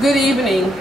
Good evening.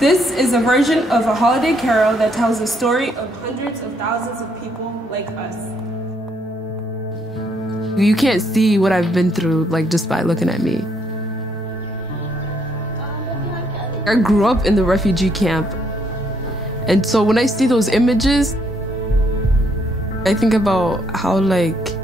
This is a version of a holiday carol that tells the story of hundreds of thousands of people like us. You can't see what I've been through, like, just by looking at me. I grew up in the refugee camp. And so when I see those images, I think about how, like,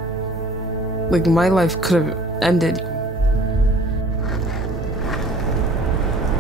like my life could have ended.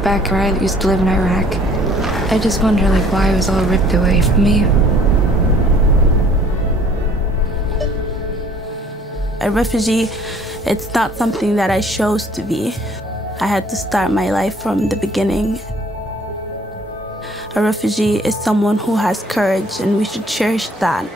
Back where I used to live in Iraq, I just wonder like why it was all ripped away from me. A refugee, it's not something that I chose to be. I had to start my life from the beginning. A refugee is someone who has courage, and we should cherish that.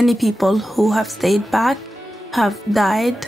Many people who have stayed back have died.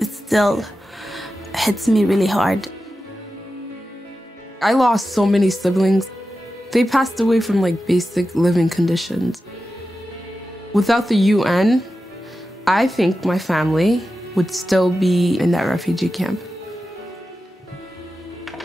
It still hits me really hard. I lost so many siblings. They passed away from like basic living conditions. Without the UN, I think my family would still be in that refugee camp.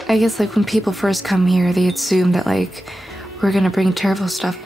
I guess like when people first come here, they assume that like we're gonna bring terrible stuff.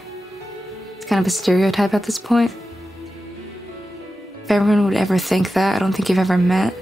Kind of a stereotype at this point. If everyone would ever think that, I don't think you've ever met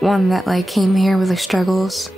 one that like came here with like struggles,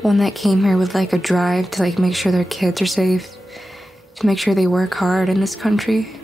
one that came here with like a drive to like make sure their kids are safe, to make sure they work hard in this country.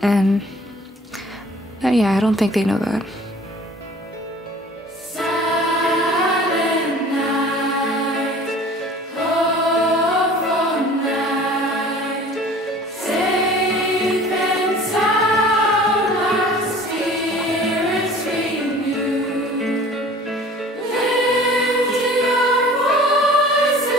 And uh, yeah, I don't think they know that.